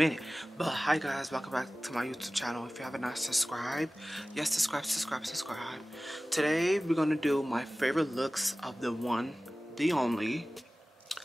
minute. But hi guys, welcome back to my YouTube channel. If you haven't not subscribed, yes, subscribe, subscribe, subscribe. Today we're gonna do my favorite looks of the one, the only,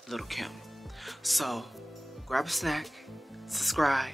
Lil Kim. So grab a snack, subscribe,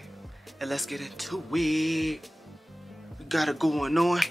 and let's get into it. We got it going on.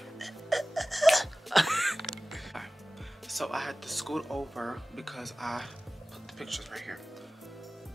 so I had to scoot over because I put the pictures right here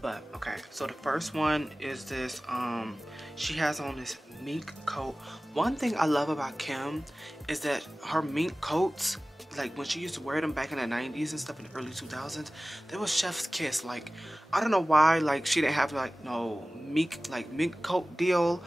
but okay so the first one is this um she has on this mink coat. One thing i love about kim is that her mink coats like when she used to wear them back in the 90s and stuff in the early 2000s they was chef's kiss. Like i don't know why like she didn't have like no mink like mink coat deal.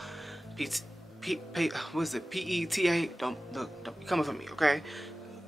P, P, P what is it? P-e-t-a don't look don't be coming for me okay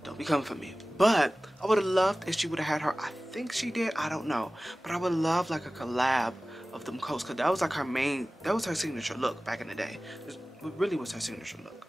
don't be coming for me but I would have loved if she would have had her. I think she did. I don't know. But I would love like a collab of them coats because that was like her main, that was her signature look back in the day. It really was her signature look.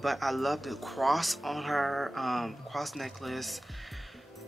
But I love the cross on her, um, cross necklace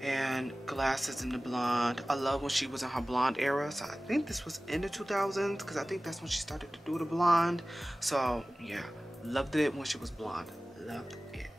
and glasses in the blonde. I love when she was in her blonde era. So I think this was in the 2000s because I think that's when she started to do the blonde. So yeah, loved it when she was blonde. Loved it.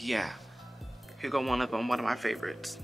Yeah, here go one of them, one of my favorites.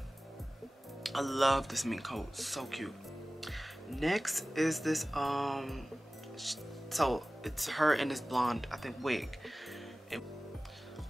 I love this mink coat, so cute. Next is this, um, so it's her in this blonde, I think, wig. It,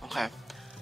okay,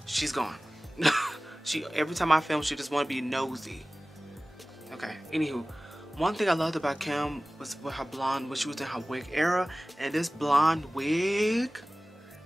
she's gone. she Every time I film, she just want to be nosy. Okay, anywho, one thing I loved about Kim was with her blonde, when she was in her wig era, and this blonde wig,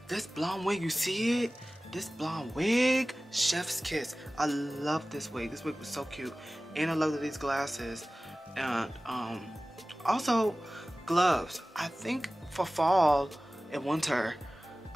this blonde wig, you see it? This blonde wig chef's kiss. I love this wig. This wig was so cute. And i love these glasses. And um also gloves. I think for fall and winter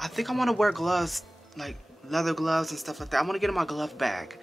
i think i want to wear gloves like leather gloves and stuff like that. I want to get in my glove bag.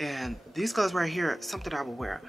And these gloves right here something i will wear.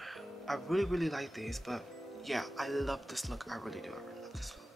I really really like these but yeah i love this look. I really do. I really love this look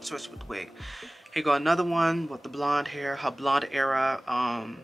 especially with the wig here go another one with the blonde hair, her blonde era. Um,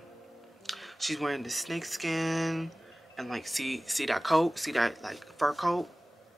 she's wearing the snake skin and like see see that coat, see that like fur coat.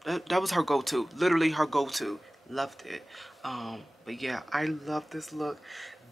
That, that was her go-to, literally her go-to. Loved it. Um, but yeah, I love this look.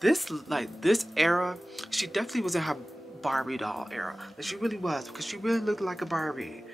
This like this era, she definitely was in her Barbie doll era. Like she really was because she really looked like a Barbie.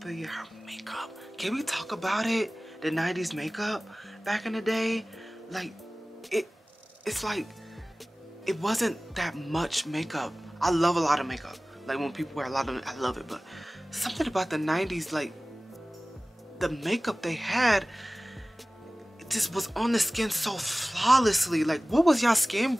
But yeah, her makeup. Can we talk about it? The 90s makeup back in the day? Like it it's like it wasn't that much makeup. I love a lot of makeup. Like when people wear a lot of I love it. But something about the 90s, like the makeup they had, it just was on the skin so flawlessly. Like what was y'all skin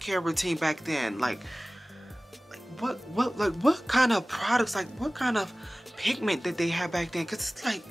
care routine back then? Like, like what what like what kind of products, like what kind of pigment did they have back then? Cause it's like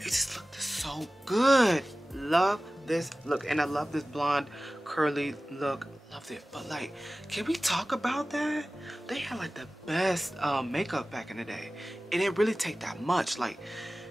it just looked so good. Love this look and I love this blonde curly look. Loved it but like can we talk about that? They had like the best um, makeup back in the day. It didn't really take that much. Like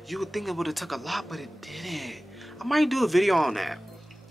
you would think it would have took a lot but it didn't. I might do a video on that.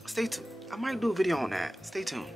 Stay tuned I might do a video on that. Stay tuned.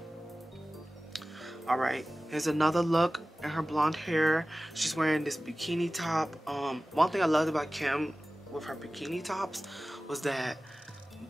All right here's another look in her blonde hair. She's wearing this bikini top. Um one thing I loved about Kim with her bikini tops was that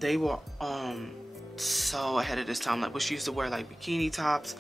they were um so ahead of this time like when she used to wear like bikini tops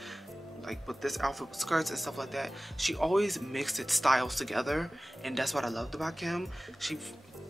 like with this outfit with skirts and stuff like that. She always mixed its styles together and that's what I loved about Kim. She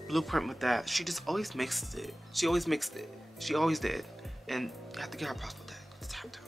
blueprint with that. She just always mixed it. She always mixed it. She always did. And you have to get her props that. It's have to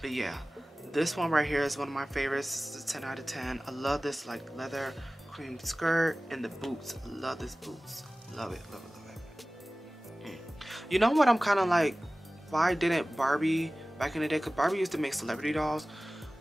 but yeah this one right here is one of my favorites. It's a 10 out of 10 I love this like leather cream skirt and the boots. Love this boots. Love it. Love it you know what I'm kind of like, why didn't Barbie back in the day, because Barbie used to make celebrity dolls,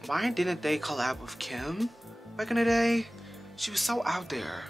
why didn't they collab with Kim back in the day? She was so out there.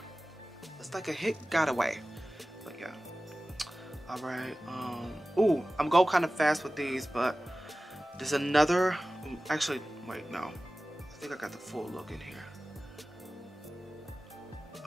It's like a hit got away. But yeah. Alright, um, ooh, I'm going kind of fast with these, but there's another, actually, wait, no. I think I got the full look in here.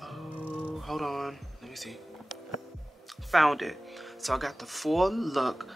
Oh, hold on. Let me see. Found it. So I got the full look.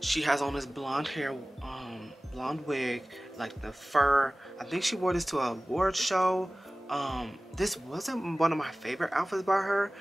She has on this blonde hair, um, blonde wig, like the fur. I think she wore this to a award show. Um, this wasn't one of my favorite outfits by her,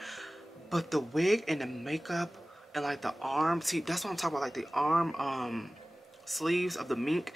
but the wig and the makeup and like the arm see that's what i'm talking about like the arm um sleeves of the mink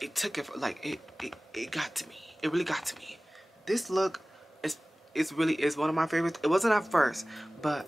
it took it for, like it it, it got to me it really got to me this look is it's really is one of my favorites it wasn't at first but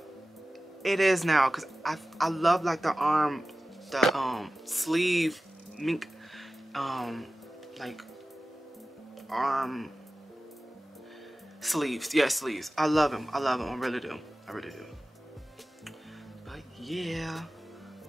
it is now because i i love like the arm the um sleeve mink um like arm sleeves. Yeah sleeves. I love them i love them i really do. I really do. But yeah.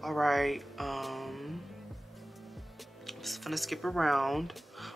All right um I'm just gonna skip around.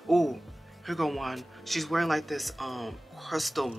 Oh here go one. She's wearing like this um crystal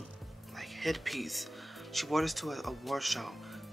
like headpiece. She wore this to a award show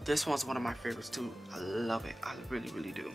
this one's one of my favorites too i love it i really really do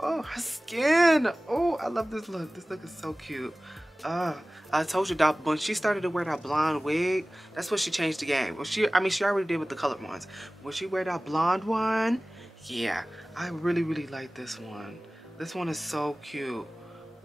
oh her skin oh i love this look this look is so cute uh, I told you that when she started to wear that blonde wig, that's when she changed the game. Well, she, I mean, she already did with the colored ones. When she wear that blonde one, yeah, I really, really like this one. This one is so cute.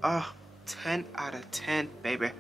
Uh, 10 out of 10, baby.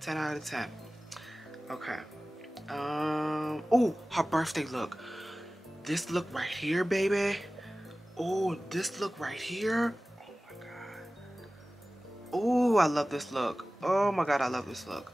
10 out of 10. Okay. Um, oh, her birthday look. This look right here, baby. Oh, this look right here. Oh my God. Oh, I love this look. Oh my God, I love this look.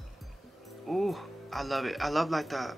Oh, I love it. I love like the,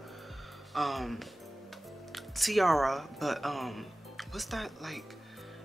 um, tiara, but, um, what's that like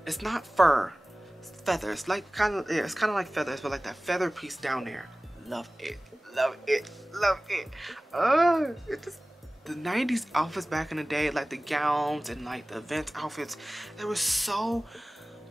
it's not fur it's feathers like kind of yeah, it's kind of like feathers but like that feather piece down there love it love it love it oh it just the 90s outfits back in the day like the gowns and like the event outfits they were so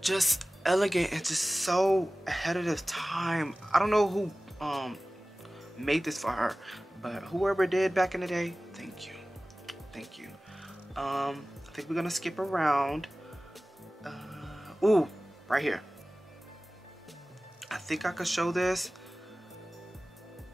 just elegant and just so ahead of the time i don't know who um made this for her but whoever did back in the day thank you thank you um I think we're gonna skip around. Uh, ooh, right here. I think I could show this.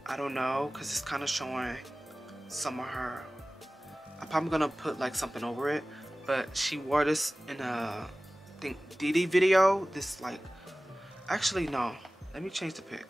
I don't know, cause it's kind of showing some of her. Probably gonna put like something over it, but she wore this in a I think Diddy video. This like, actually no. Let me change the pic.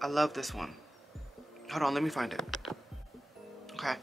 I love this one. Hold on, let me find it. Okay,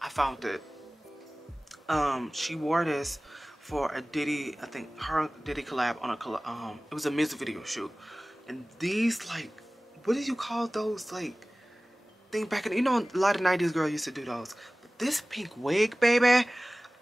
I found it um, she wore this for a Diddy, I think her Diddy collab on a um, it was a music video shoot, and these like, what do you call those like, thing back in, you know, a lot of 90s girls used to do those. This pink wig, baby,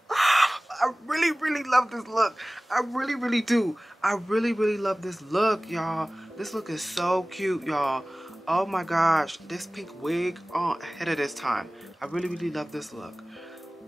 ah, I really, really love this look. I really, really do. I really, really love this look, y'all. This look is so cute, y'all. Oh my gosh, this pink wig, oh, ahead of this time. I really, really love this look.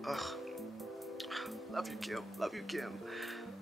Ugh. Love you, Kim. Love you, Kim.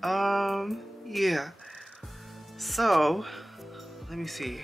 Um, yeah. So, let me see.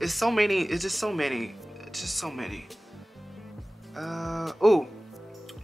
It's so many. It's just so many. It's just so many. Uh, oh.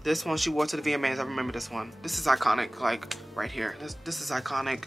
This one she wore to the VMAs. I remember this one. This is iconic, like, right here. This, this is iconic.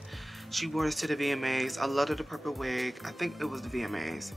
She wore this to the VMAs. I loved the purple wig. I think it was the VMAs.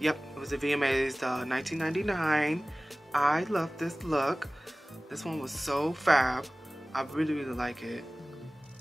Yep, it was the VMAs, uh, 1999. I love this look. This one was so fab. I really, really like it.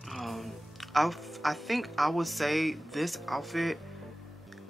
Um, I, I think I would say this outfit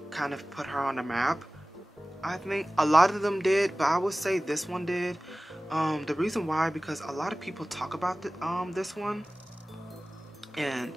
kind of put her on the map. I think a lot of them did, but I would say this one did. Um, the reason why, because a lot of people talk about the, um, this one. And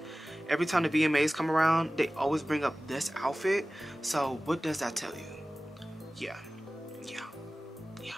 every time the VMAs come around, they always bring up this outfit. So what does that tell you? Yeah, yeah, yeah.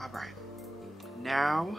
All right. Now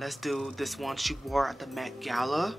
Let's do this one she wore at the Met Gala.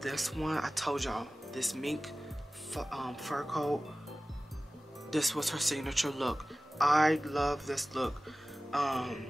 This one, I told y'all, this mink um, fur coat, this was her signature look. I love this look. Um,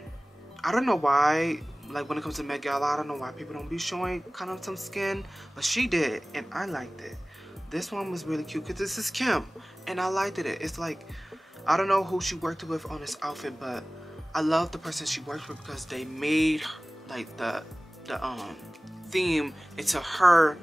I don't know why, like when it comes to Met Gala, I don't know why people don't be showing kind of some skin, but she did, and I liked it. This one was really cute because this is Kim, and I liked it. It's like, I don't know who she worked with on this outfit, but I love the person she worked with because they made like the the um theme into her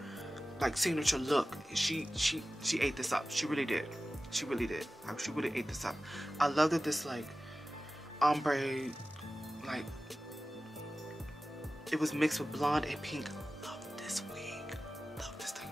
like signature look. She she she ate this up. She really did. She really did. She really ate this up. I love that this like ombre like it was mixed with blonde and pink. Love this wig. Love this thing.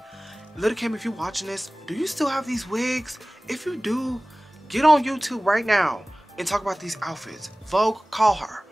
Lil Kim, if you're watching this, do you still have these wigs? If you do, get on YouTube right now and talk about these outfits. Vogue, call her.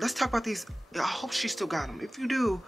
Let's talk about these I hope she still got them. If you do,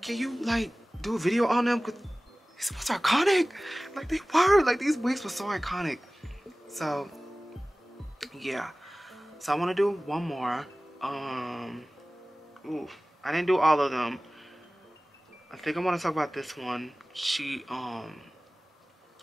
can you like do a video on them? Cause these was iconic. Like they were. Like these wigs were so iconic. So yeah. So I want to do one more. Um. Ooh, I didn't do all of them. I think I want to talk about this one. She um.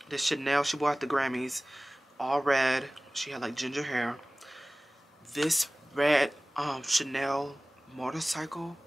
This Chanel she bought the Grammys, all red. She had like ginger hair. This red um Chanel motorcycle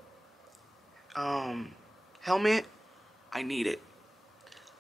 um helmet I need it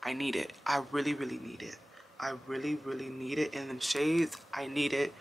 I need it. I really really need it. I really really need it. In them shades I need it.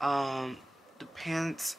Um the pants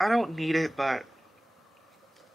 I don't need it but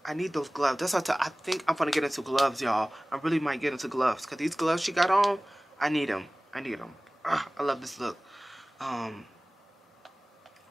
I need those gloves. That's what I think I'm gonna get into gloves y'all. I really might get into gloves because these gloves she got on I need them I need them Ugh, I love this look. Um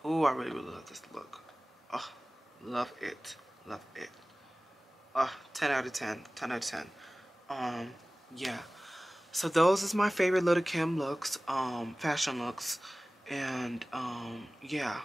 oh I really really love this look. Oh, love it. Love it. Oh, 10 out of 10. 10 out of 10. Um, yeah. So those is my favorite Lil Kim looks, um, fashion looks. And, um, yeah.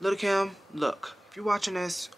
Lil Kim, look. If you're watching this,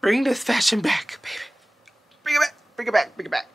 bring this fashion back, baby. Bring it back. Bring it back. Bring it back.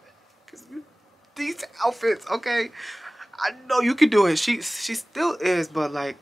Cause these outfits, okay? I know you can do it. She, she still is, but like,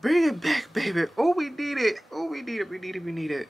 Bring it back, baby. Oh, we need it. Oh, we need it. We need it. We need it.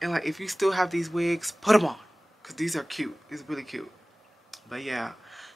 And like, if you still have these wigs, put them on. Because these are cute. Are really cute. But yeah.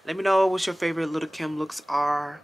Let me know what your favorite Lil Kim looks are.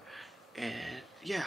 And yeah.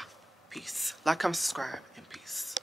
Peace. Like, comment, subscribe, and peace.